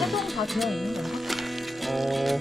세동 다 되어 있는 건가? 어,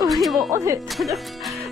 우리 뭐 오늘 저녁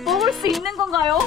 먹을 수 있는 건가요?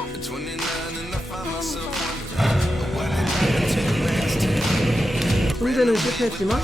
훈제는 실패했지만.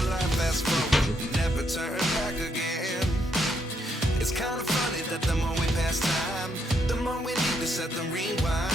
It's kind of funny that the more we pass time, the more we need to set them rewind.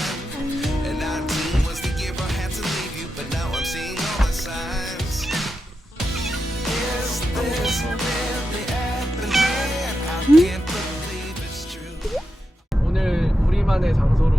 오늘 우리만의 장소로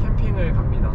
캠핑을 갑니다.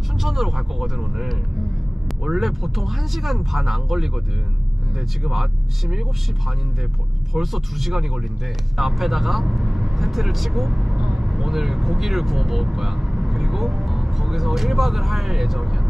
춘천으로 갈 거거든 오늘. 음. 원래 보통 1시간 반 안 걸리거든. 근데 지금 아침 7시 반인데 벌- 벌써 2시간이 걸린대. 앞에다가 텐트를 치고 어. 오늘 고기를 구워 먹을 거야. 그리고 어, 거기서 1박을 할 예정이야.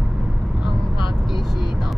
아, 밖이시다.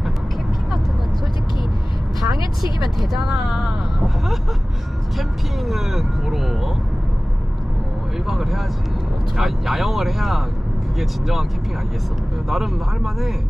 당일치기면 되잖아. 캠핑은 고로 어, 1박을 해야지. 야, 야영을 해야 그게 진정한 캠핑 아니겠어? 나름 할만해.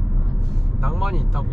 낭만이 있다고.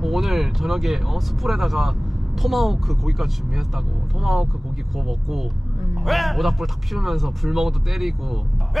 뭐 오늘 저녁에 어, 숯불에다가 토마호크 고기까지 준비했다고. 토마호크 고기 구워 먹고 음. 모닥불 탁 피우면서 불멍도 때리고 어?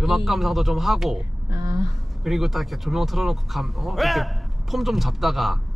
음악 이- 감상도 좀 하고 아, 그리고 딱 이렇게 조명 틀어놓고 감, 어? 이렇게 폼 좀 잡다가 음.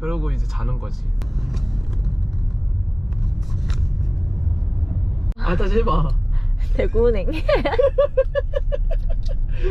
그러고 이제 자는 거지. 아 다시 해봐. 대구은행.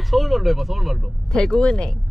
서울말로 해봐 서울말로. 대구은행.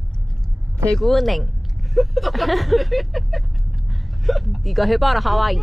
대구은행. 네가 해봐라 하와이.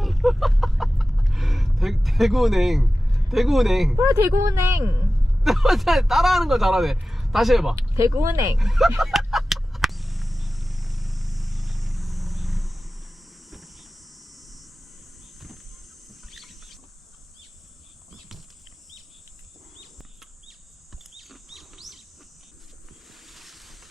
대, 대구은행 대구은행 그래 대구은행. 따라하는 거 잘하네. 다시 해봐. 대구은행.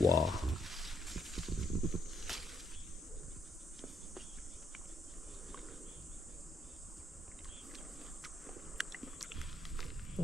와.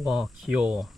와 귀여워.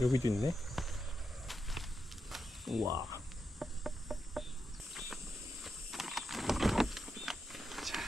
여기도 있네. 우와. 자.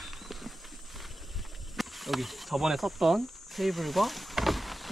여기 저번에 썼던 테이블과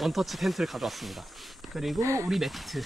원터치 텐트를 가져왔습니다. 그리고 우리 매트.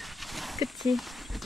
그치.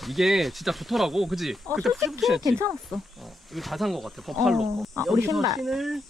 이게 진짜 좋더라고, 그지? 어 그때 솔직히 푸시했지? 괜찮았어. 어, 이거 잘 산 것 같아, 버팔로 어. 거. 아, 우리 여기서 신발. 신을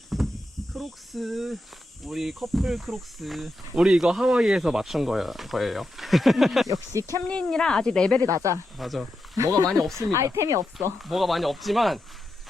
크록스, 우리 커플 크록스. 우리 이거 하와이에서 맞춘 거예요. 거예요. 역시 캠린이랑 아직 레벨이 낮아. 맞아. 뭐가 많이 없습니다. 아이템이 없어. 뭐가 많이 없지만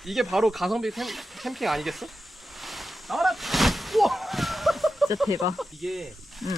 이게 바로 가성비 캠, 캠핑 아니겠어? 나와라! 우와! 진짜 대박. 이게 응.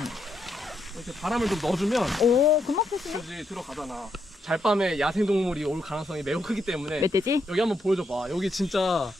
이렇게 바람을 좀 넣어주면 오 금방. 그지 들어가잖아. 잘밤에 야생동물이 올 가능성이 매우 크기 때문에 멧돼지? 여기 한번 보여줘봐. 여기 진짜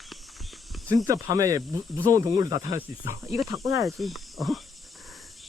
진짜 밤에 무, 무서운 동물들 나타날 수 있어. 이거 닫고 자야지.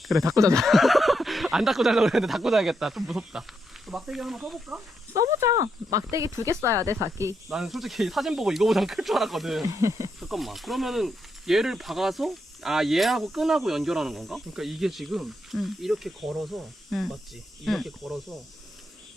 그래 닫고 자자. 안 닫고 자려고 그랬는데 닫고 자야겠다. 좀 무섭다. 막대기 한번 써볼까? 써보자. 막대기 두 개 써야 돼 자기. 나는 솔직히 사진 보고 이거보단 클 줄 알았거든. 잠깐만. 그러면은 얘를 박아서 아 얘하고 끈하고 연결하는 건가? 그러니까 이게 지금 응. 이렇게 걸어서 응. 맞지? 이렇게 걸어서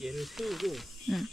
얘를 세우고 응.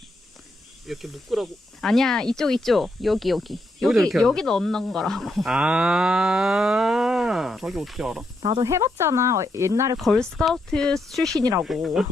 이렇게 묶으라고. 아니야 이쪽 이쪽 여기 여기 여기도 여기 이렇게 여기 넣는 거라고. 아 저기 어떻게 알아? 나도 해봤잖아. 옛날에 걸스카우트 출신이라고.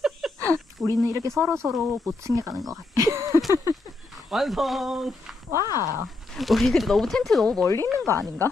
우리는 이렇게 서로 서로 보충해 가는 것 같아. 완성. 와. 우리 근데 너무 텐트 너무 멀리 있는 거 아닌가?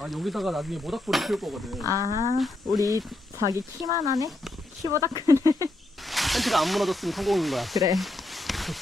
아 여기다가 나중에 모닥불을 피울 거거든. 아 우리 자기 키만 하네. 키보다 크네. 텐트가 안 무너졌으면 성공인 거야. 그래.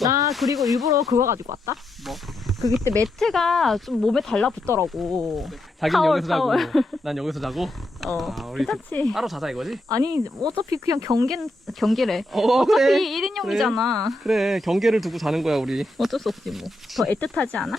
나 그리고 일부러 그거 가지고 왔다. 뭐? 그 그때 매트가 좀 몸에 달라붙더라고. 자기는 타월, 여기서 자고, 타월. 난 여기서 자고. 어, 아, 우리 괜찮지. 따로 자자 이거지? 아니 어차피 그냥 경계 경계래. 어, 어차피 그래. 1인용이잖아. 그래 경계를 두고 자는 거야 우리. 어쩔 수 없지 뭐. 더 애틋하지 않아?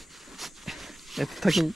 애틋하긴.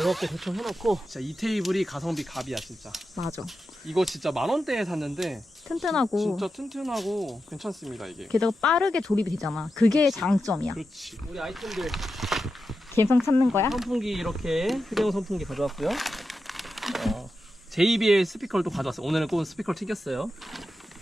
이렇게 대충 해놓고 진짜 이 테이블이 가성비 갑이야 진짜. 맞아. 이거 진짜 만 원대에 샀는데 튼튼하고 진짜 튼튼하고 괜찮습니다 이게. 게다가 빠르게 조립이 되잖아. 그게 장점이야. 그렇지. 우리 아이템들 감성 찾는 거야? 선풍기 이렇게 휴대용 선풍기 가져왔고요. 어, JBL 스피커를 또 가져왔어요. 오늘은 꼭 스피커를 튀겼어요.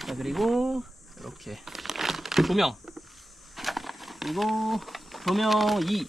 자, 그리고 이렇게 조명 이거 조명 2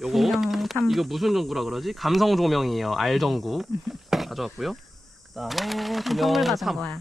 요거 분명 3. 이거 무슨 전구라 그러지? 감성 조명이에요 R 전구 가져왔고요 그다음에 선물 조명 받은 3 거야.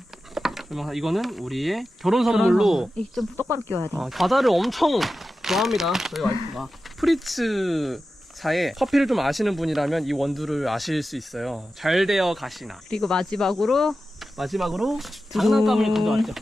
조명 3 이거는 우리의 결혼 선물로 이좀 똑바로 끼워야 돼. 어, 과자를 엄청 좋아합니다. 저희 와이프가. 프리츠사의 커피를 좀 아시는 분이라면 이 원두를 아실 수 있어요. 잘 되어 가시나. 그리고 마지막으로 마지막으로 장난감을 가져왔죠.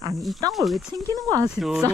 아니 이딴 걸 왜 챙기는 거야 진짜.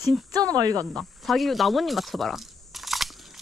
진짜 많이 간다. 자기 나뭇잎 맞춰봐라.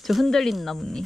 저 흔들리는 나뭇잎.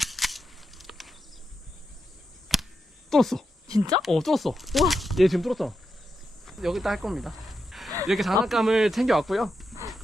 뚫었어. 진짜? 어, 뚫었어. 우와. 얘 지금 뚫었잖아. 여기다 할 겁니다. 이렇게 장난감을 챙겨왔고요.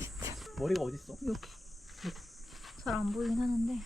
머리가 어딨어? 잘안 보이긴 하는데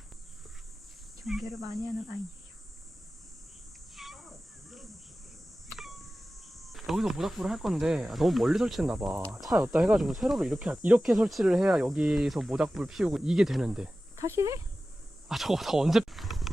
전개를 많이 하는 아이. 여기서 모닥불을 할 건데 아, 너무 멀리 설치했나 봐. 차 였다 해가지고 세로로 이렇게 할- 이렇게 설치를 해야 여기서 모닥불 피우고 이게 되는데. 다시 해? 아 저거 다 언제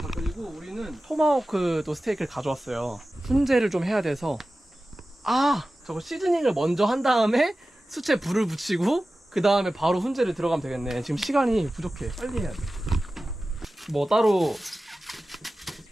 아 그리고 우리는 토마호크도 스테이크를 가져왔어요 훈제를 좀 해야 돼서 아 저거 시즈닝을 먼저 한 다음에 수채 불을 붙이고 그 다음에 바로 훈제를 들어가면 되겠네 지금 시간이 부족해 빨리 해야 돼뭐 따로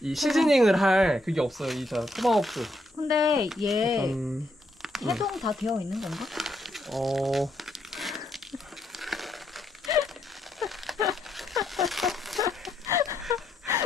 이 시즈닝을 할 그게 없어요 이자 토마호크 근데 얘 음, 음. 해동 다 되어 있는 건가? 어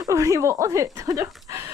우리 뭐 오늘 저녁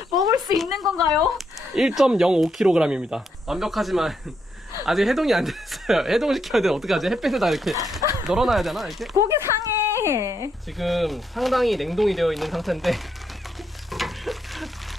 먹을 수 있는 건가요? 1.05kg입니다. 완벽하지만 아직 해동이 안 됐어요. 해동시켜야 돼. 어떡하지? 햇빛에다 이렇게 널어놔야 되나? 이렇게? 고기 상해. 지금 상당히 냉동이 되어 있는 상태인데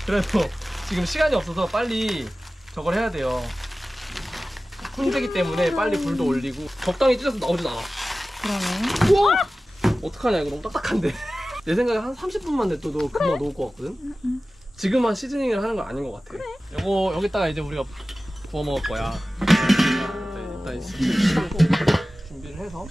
그래도 지금 시간이 없어서 빨리 저걸 해야 돼요. 훈제기 때문에 빨리 불도 올리고 적당히 찢어서 나오지도 않아. 그러네. 우와! 어떡하냐 이거 너무 딱딱한데 내 생각에 한 30분만 냅둬도 금방 녹을 것 같거든? 지금만 시즈닝을 하는 건 아닌 것 같아 요거 여기다가 이제 우리가 구워 먹을 거야 자, 일단 수치를 고 준비를 해서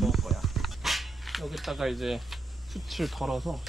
먹을 거야 여기다가 이제 수치를 덜어서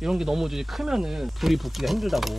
이런 게 너무 이제 크면은 불이 붙기가 힘들다고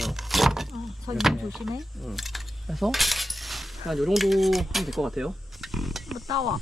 어, 저 이렇게. 조심해. 해서 한 요 정도 하면 될 것 같아요 뭐 따와.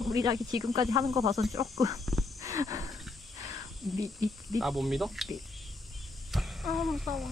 우리 자기 지금까지 하는 거 봐선 조금 밑밑밑 아못 믿어? 아 무서워.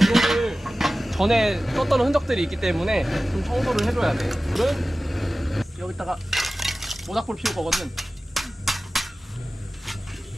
이거를 전에 썼던 흔적들이 있기 때문에 좀 청소를 해줘야 돼. 이거는 여기다가 모닥불 피울 거거든.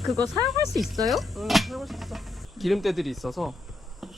그거 사용할 수 있어요? 응, 해볼 수 있어. 기름때들이 있어서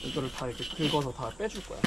이거를 다 이렇게 긁어서 다 빼줄 거야.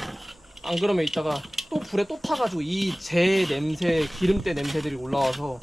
안 그러면 이따가 또 불에 또 타가지고 이재 냄새, 기름때 냄새들이 올라와서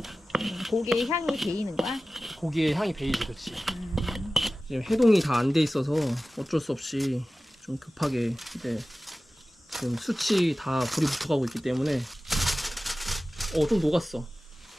고기의 향이 배이는 거야? 고기의 향이 배이지, 그렇지. 지금 해동이 다 안 돼 있어서 어쩔 수 없이 좀 급하게 이제 지금 수치 다 불이 붙어가고 있기 때문에 어 좀 녹았어.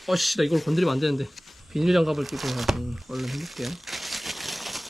어씨 나 이걸 건드리면 안 되는데 비닐 장갑을 끼고 해야지. 얼른 해볼게요.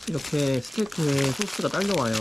이렇게 스테이크에 소스가 딸려와요.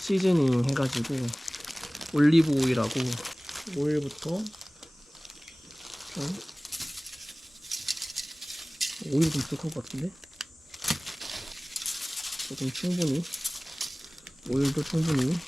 시즈닝 해가지고 올리브 오일하고 오일부터 좀 오일 좀 부족한 것 같은데? 조금 충분히 오일도 충분히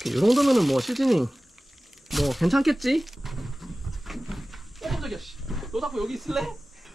오케이 요 정도면은 뭐 시즈닝 뭐 괜찮겠지? 어 깜짝이야 씨. 너 자꾸 여기 있을래?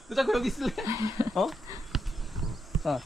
너 자꾸 여기 있을래? 어? 자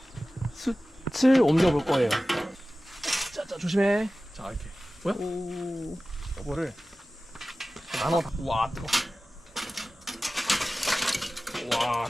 숯을 옮겨볼 거예요 자 자 조심해 자 이렇게 뭐야? 오. 이거를 나눠 다 우와 뜨거 와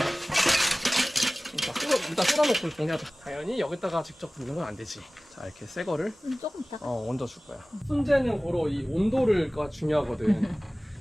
일단 쏟아, 일단 쏟아놓고 정리하자 당연히 여기다가 직접 붓는 건 안 되지. 자 이렇게 새 거를 음, 조금 이따가. 어 얹어줄 거야. 순재는 고로 이 온도를가 중요하거든.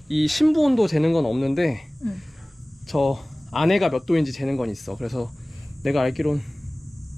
이 신부 온도 재는 건 없는데 응. 저 안에가 몇 도인지 재는 건 있어. 그래서 내가 알기론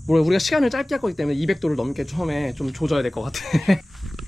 물론 우리가 시간을 짧게 할 거기 때문에 200도를 넘게 처음에 좀 조져야 될 것 같아.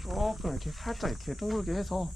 조금 이렇게 살짝 이렇게 둥글게 해서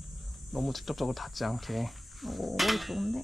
너무 직접적으로 닿지 않게 오 좋은데?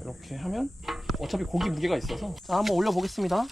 이렇게 하면 어차피 고기 무게가 있어서 자 한번 올려보겠습니다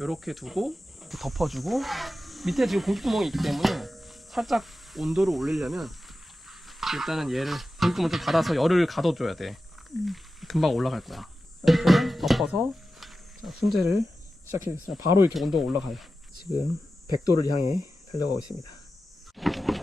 이렇게 두고 덮어주고 밑에 지금 고기 구멍이 있기 때문에 살짝 온도를 올리려면 일단은 얘를 불금을 좀 닫아서 열을 가둬줘야 돼. 음. 금방 올라갈 거야. 이렇게 덮어서 자, 순재를 시작해주겠습니다. 바로 이렇게 온도가 올라가요. 지금 100도를 향해 달려가고 있습니다.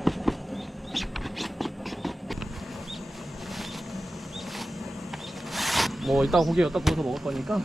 뭐 이따 고기 여기다 구워서 먹을 거니까.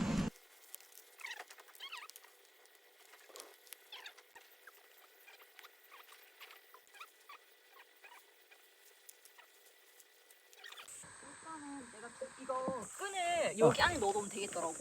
내가 이거 끈을 여기 안에 넣어놓으면 되겠더라고.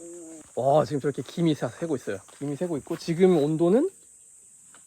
와 지금 저렇게 김이 새- 새고 있어요. 김이 새고 있고 지금 온도는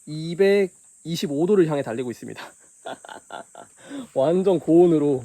225도를 향해 달리고 있습니다. 완전 고온으로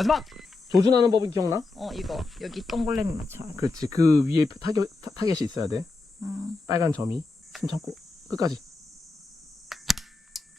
마지막! 조준하는 법은 기억나? 어 이거. 여기 동글레는 넣자. 그렇지. 그 위에 타겟, 타- 타겟이 있어야 돼. 음. 빨간 점이. 숨 참고. 끝까지.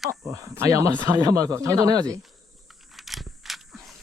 어, 와, 아예 안 맞아 아예 안 맞아. 튕겨 장전 해야지. 나왔지?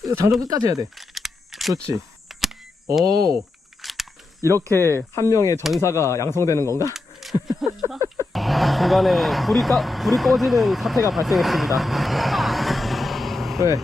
이거 장전 끝까지 해야 돼. 그렇지. 오. 이렇게 한 명의 전사가 양성되는 건가? 중간에 불이, 까, 불이 꺼지는 사태가 발생했습니다. 왜?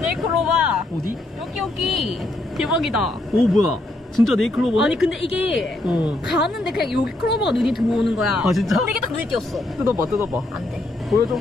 네이클로바 어디? 여기 여기 대박이다. 오 뭐야 진짜 네이클로버네? 아니 근데 이게 어. 가는데 그냥 여기 클로버가 눈이 들어오는 거야. 아 진짜? 근데 이게 딱 눈에 띄었어. 뜯어봐 뜯어봐 안 돼. 보여줘.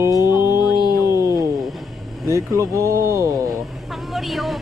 오, 네이클로버. 한물이요.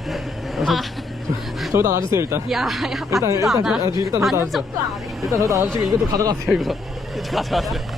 아, 저기다 놔주세요 일단. 야야 일단 받지도 일단 않아. 저- 일단 저기다 받는 놔주세요. 척도 안 해. 일단 저기다 놔주시고 이것도 가져가세요 이거. 이거 가져가세요. 앉을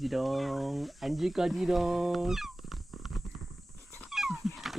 거지롱, 앉을 거지롱.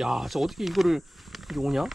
야, 저 어떻게 이거를 이게 오냐?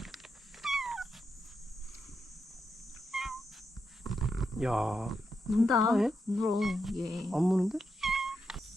야, 문다. 해? 물어 얘. 안 무는데?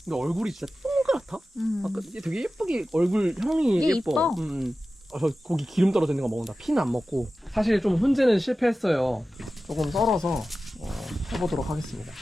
근데 얼굴이 진짜 동그랗다? 음. 아까 얘 되게 예쁘게 얼굴 형이 얘 예뻐. 이뻐. 음, 음. 아, 저 고기 기름 떨어져 있는 거 먹는다. 피는 안 먹고. 사실 좀 훈제는 실패했어요. 조금 썰어서 어, 해보도록 하겠습니다.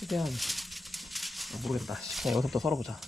최대한 아, 모르겠다. 씨, 그냥 여기서부터 썰어보자.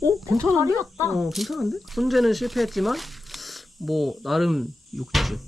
오 괜찮은데? 잘 익었다. 어 괜찮은데? 훈제는 실패했지만 뭐 나름 육즙.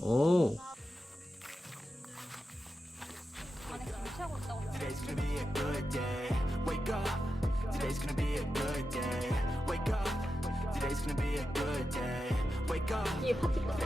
오.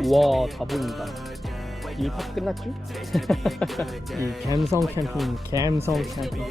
우와 다 보인다 일 파트 끝났죠? 이 갬성 캠핑 갬성 캠핑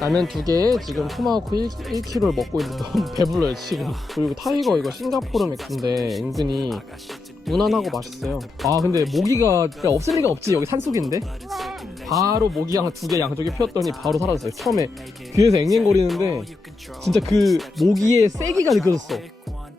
라면 두 개에 지금 토마호크 1, 1kg를 먹고 있는데 너무 배불러요 지금. 그리고 타이거 이거 싱가포르 맥주인데 은근히 무난하고 맛있어요. 아 근데 모기가 없을 리가 없지 여기 산속인데? 바로 모기 양 두 개 양쪽에 피었더니 바로 사라졌어요. 처음에 귀에서 앵앵거리는데 진짜 그 모기의 세기가 느껴졌어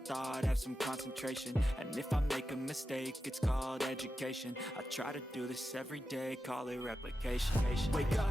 thought, have some concentration. And if I make a mistake, it's called education. I try to do this every day, call it replication. Wake up.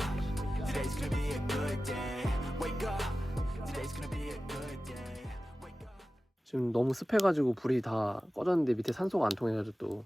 Today's gonna be a good day. Wake up. Today's gonna be a good day. Wake up. 지금 너무 습해가지고 불이 다 꺼졌는데 밑에 산소가 안 통해가지고 또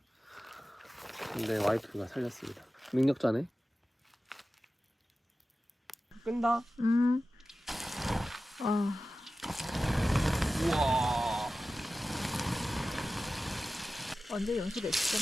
근데 와이프가 살렸습니다 능력자네 끈다 음. 아. 우와 완전 연습했어.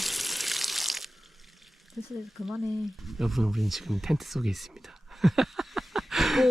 됐어, 됐어, 그만해. 여러분 우리는 지금 텐트 속에 있습니다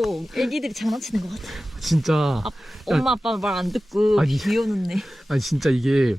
오, 애기들이 장난치는 것 같아. 진짜 엄마 아빠 말 안 듣고 아니. 비 오는 애. 아니 진짜 이게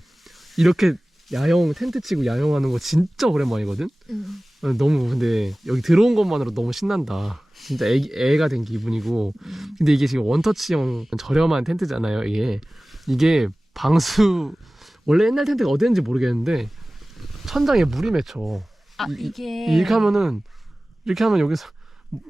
이렇게 야영 텐트 치고 야영하는 거 진짜 오랜만이거든 응. 어, 너무 근데 여기 들어온 것만으로 너무 신난다 진짜 애, 애가 된 기분이고 근데 이게 지금 원터치형 저렴한 텐트잖아요 이게 이게 방수 원래 옛날 텐트가 어땠는지 모르겠는데 천장에 물이 맺혀 아, 이- 이게. 이렇게 하면은 이렇게 하면 여기서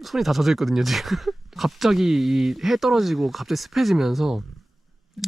손이 다 젖어 있거든요 지금 갑자기 이 해 떨어지고 갑자기 습해지면서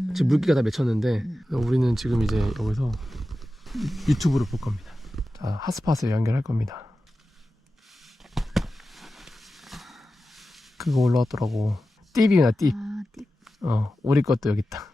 음. 지금 물기가 다 맺혔는데 음. 우리는 지금 이제 여기서 유- 유튜브를 볼 겁니다 자 핫스팟을 연결할 겁니다 그거 올라왔더라고 띠비나 띠 아, 띠- 어, 우리 것도 여기 있다.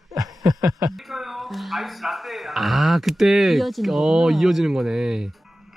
아, 그때 이어지는 어, 거구나. 이어지는 거네.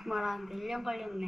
말하는데 1년 걸렸네.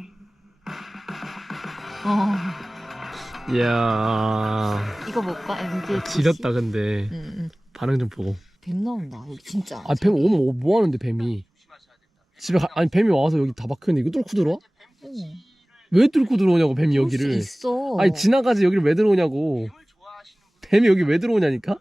어. 이야, 이거 볼까? MD. 지렸다 근데 응, 응. 반응 좀 보고. 뱀 나온다. 여기 진짜. 아, 뱀 오면 뭐 하는데 뱀이? 집에 가, 아니 뱀이 와서 여기 다 박혔는데 이거 뚫고 들어와? 응. 왜 뚫고 들어오냐고 뱀이 수 여기를. 있어. 아니 지나가지 여기를 왜 들어오냐고. 뱀이 여기 왜 들어오냐니까?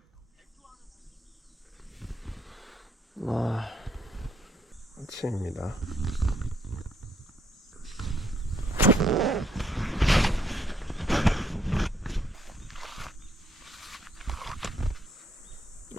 와, 아침입니다.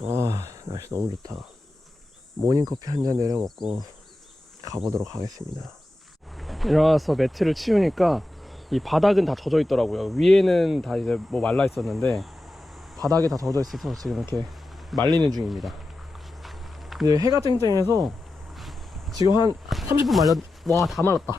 와, 날씨 너무 좋다. 모닝커피 한 잔 내려 먹고 가보도록 하겠습니다. 일어나서 매트를 치우니까 이 바닥은 다 젖어 있더라고요. 위에는 다 이제 뭐 말라 있었는데 바닥에 다 젖어 있어서 지금 이렇게 말리는 중입니다. 근데 해가 쨍쨍해서 지금 한 30분 말렸 와 다 말랐다.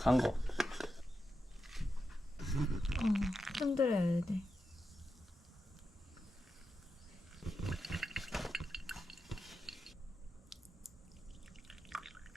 간 거. 흔들어야 돼.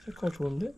색깔 좋은데?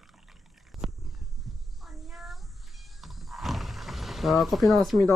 자, 커피 나왔습니다.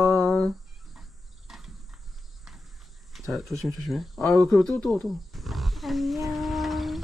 자, 조심해, 조심해. 아유, 그리고 또, 또, 또. 안녕.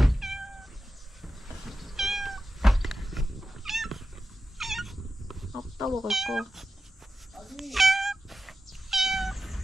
없다 먹을 거.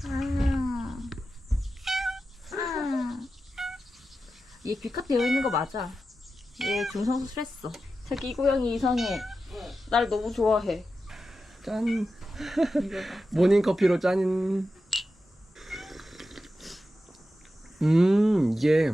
아. 아. 얘 귀값 되어 있는 거 맞아. 얘 중성수 했어. 자기 이 고양이 이상해. 날 너무 좋아해. 짠. 모닝커피로 짠. 음, 이게,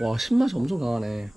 와, 신맛이 엄청 강하네.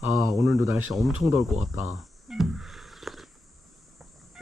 아, 오늘도 날씨 엄청 더울 것 같다.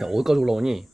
야, 어디까지 올라오니?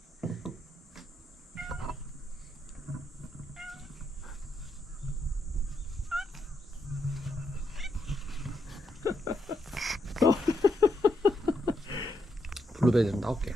블루베리 좀 따올게.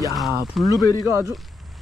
이야, 블루베리가 아주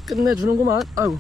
끝내주는구만. 아이고.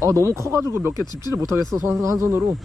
아, 너무 커가지고 몇 개 집지를 못하겠어, 손, 한 손으로.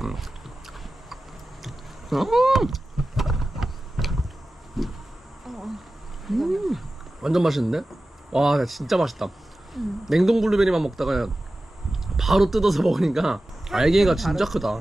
음. 음. 완전 맛있는데? 와, 나 진짜 맛있다. 음. 냉동 블루베리만 먹다가 바로 뜯어서 먹으니까 알갱이가 진짜 크다.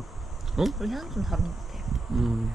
우리 향이 좀 다른 것 같아. 음.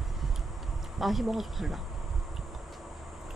맛이 뭔가 좀 달라.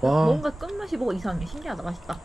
와, 뭔가 끝맛이 뭐가 이상해. 신기하다. 맛있다.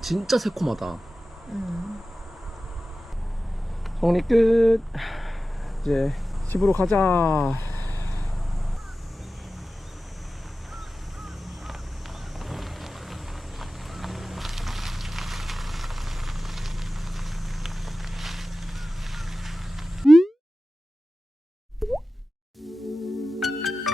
진짜 새콤하다. 음. 정리 끝. 이제 집으로 가자.